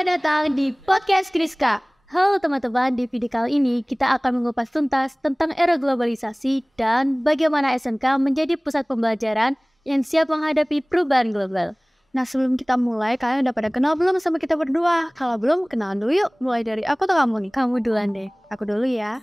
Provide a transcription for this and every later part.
Selamat datang di Podcast Kriska. Halo teman-teman, di video kali ini kita akan mengupas tuntas tentang era globalisasi dan bagaimana SMK menjadi pusat pembelajaran yang siap menghadapi perubahan global. Nah sebelum kita mulai, kalian udah pada kenal belum sama kita berdua? Kalau belum, kenalan dulu yuk. Mulai dari aku atau kamu nih? Kamu duluan deh. Aku dulu ya.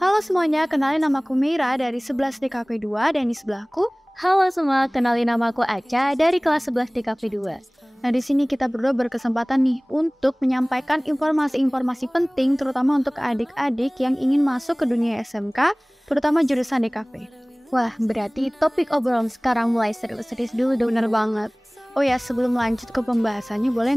Halo semuanya, kenalin nama aku Mira dari 11 DKP 2 dan di sebelahku Halo semua, kenalin nama aku Aca dari kelas 11 DKP 2. Nah, di sini kita berdua berkesempatan nih untuk menyampaikan informasi-informasi penting terutama untuk adik-adik yang ingin masuk ke dunia SMK, terutama jurusan DKP. Wah, berarti topik obrolan sekarang mulai serius-serius dulu dong. Bener banget. Oh ya, sebelum lanjut ke pembahasannya, boleh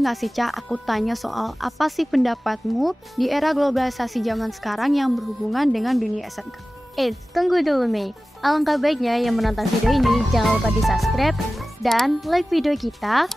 nggak sih, Ca, aku tanya soal apa sih pendapatmu di era globalisasi zaman sekarang yang berhubungan dengan dunia SMK? Eh, tunggu dulu, Mei. Alangkah baiknya yang menonton video ini jangan lupa di subscribe dan like video kita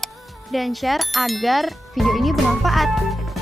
dan share agar video ini bermanfaat.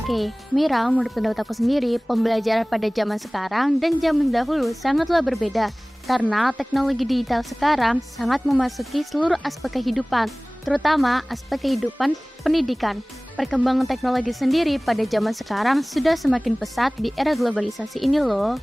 Oke, Mira, menurut pendapat aku sendiri, pembelajaran pada zaman sekarang dan zaman dahulu sangatlah berbeda karena teknologi digital sekarang sangat memasuki seluruh aspek kehidupan, terutama aspek kehidupan pendidikan. Perkembangan teknologi sendiri pada zaman sekarang sudah semakin pesat di era globalisasi ini loh.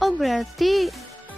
Oh, berarti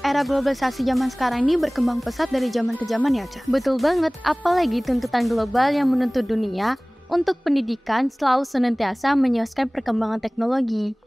era globalisasi zaman sekarang ini berkembang pesat dari zaman ke zaman ya, Cah? Betul banget, apalagi tuntutan global yang menuntut dunia untuk pendidikan selalu senantiasa menyuaskan perkembangan teknologi.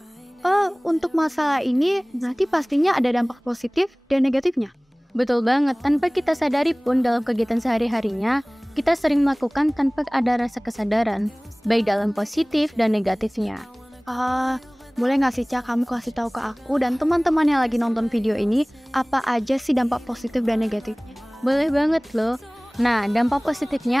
Oh, untuk masalah ini berarti pastinya ada dampak positif dan negatifnya. Betul banget, tanpa kita sadari pun dalam kegiatan sehari-harinya, kita sering melakukan tanpa ada rasa kesadaran, baik dalam positif dan negatifnya. Ah, uh, boleh nggak sih Cak kamu kasih tahu ke aku dan teman-teman yang lagi nonton video ini apa aja sih dampak positif dan negatifnya? Boleh banget loh. Nah, dampak positifnya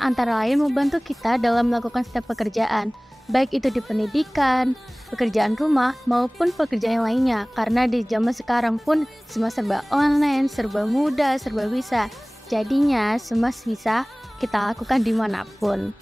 antara lain membantu kita dalam melakukan setiap pekerjaan, baik itu di pendidikan, pekerjaan rumah, maupun pekerjaan lainnya. Karena di zaman sekarang pun semua serba online, serba mudah, serba bisa. Jadinya semua bisa kita lakukan di mana pun.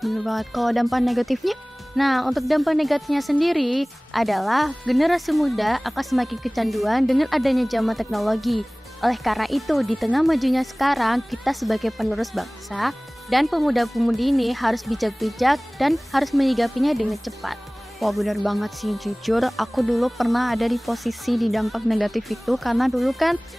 Bener banget. Kalau dampak negatifnya? Nah, untuk dampak negatifnya sendiri adalah generasi muda akan semakin kecanduan dengan adanya zaman teknologi. Oleh karena itu, di tengah majunya sekarang, kita sebagai penerus bangsa dan pemuda-pemudi ini harus bijak-bijak dan harus menyikapinya dengan cepat. Wah bener banget sih, jujur aku dulu pernah ada di posisi di dampak negatif itu karena dulu kan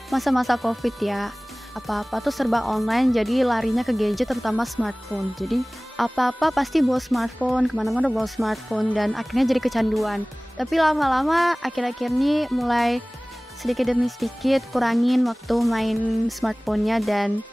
masa-masa covid ya apa-apa tuh serba online jadi larinya ke gadget terutama smartphone. Jadi apa-apa pasti bawa smartphone ke mana-mana bawa smartphone dan akhirnya jadi kecanduan. Tapi lama-lama akhir-akhir ini mulai sedikit demi sedikit kurangin waktu main smartphone-nya dan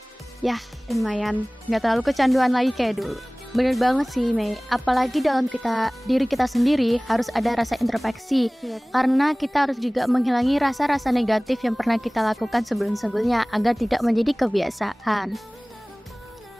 ya lumayan. Nggak terlalu kecanduan lagi kayak dulu Bener banget sih Mei, apalagi dalam kita diri kita sendiri harus ada rasa introspeksi ya. karena kita harus juga menghilangi rasa-rasa negatif yang pernah kita lakukan sebelum-sebelumnya agar tidak menjadi kebiasaan.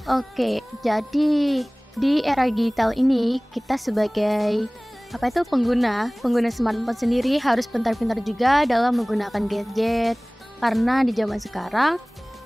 Oke, jadi di era digital ini kita sebagai apa itu pengguna pengguna smartphone sendiri harus pintar-pintar juga dalam menggunakan gadget karena di zaman sekarang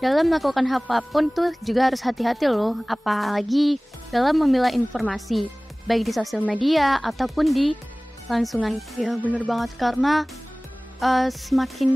dalam melakukan apa pun tuh juga harus hati-hati loh, apalagi dalam memilah informasi, baik di sosial media ataupun di langsungan. Ya bener banget karena uh, semakin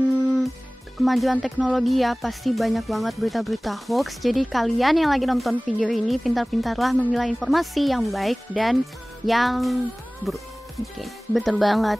kemajuan teknologi ya pasti banyak banget berita-berita hoax. Jadi kalian yang lagi nonton video ini pintar-pintarlah memilah informasi yang baik dan yang buruk. Oke, okay. betul banget.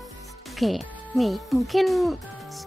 Oke, okay. nih mungkin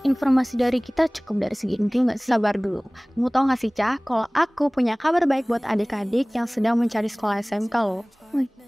informasi dari kita cukup dari segi ini nggak sabar dulu. Kamu tau gak sih Cah, kalau aku punya kabar baik buat adik-adik yang sedang mencari sekolah SMK loh.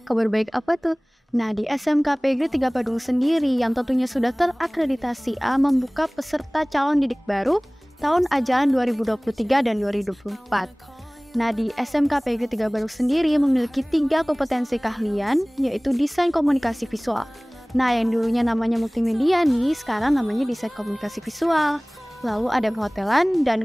Kabar baik apa tuh? Nah, di SMK PG 3 Badung sendiri yang tentunya sudah terakreditasi A membuka peserta calon didik baru tahun ajaran 2023 dan 2024. Nah, di SMK PG 3 Badung sendiri memiliki tiga kompetensi keahlian, yaitu desain komunikasi visual, Nah, yang dulunya namanya multimedia nih, sekarang namanya desain komunikasi visual. Lalu ada perhotelan dan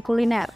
kuliner.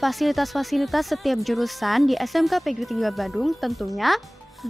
Fasilitas-fasilitas setiap jurusan di SMK PGRI 3 Bandung tentunya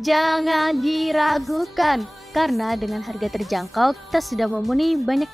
jangan diragukan karena dengan harga terjangkau kita sudah memenuhi banyak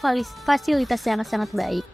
fasilitas yang sangat baik.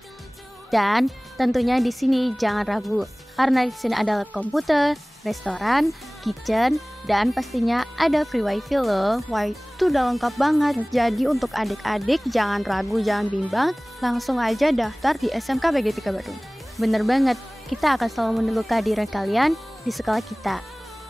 Dan tentunya di sini jangan ragu karena di sini ada komputer, restoran, kitchen, dan pastinya ada free wifi loh. Wah itu udah lengkap banget. Jadi untuk adik-adik jangan ragu, jangan bimbang, langsung aja daftar di SMK PGT 3 Bandung. Bener banget, kita akan selalu menunggu kehadiran kalian di sekolah kita.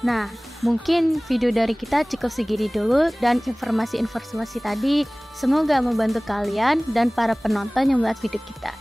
Nah, mungkin video dari kita cukup segini dulu dan informasi-informasi tadi semoga membantu kalian dan para penonton yang melihat video kita.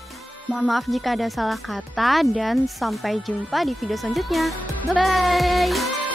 Mohon maaf jika ada salah kata dan sampai jumpa di video selanjutnya. Bye-bye!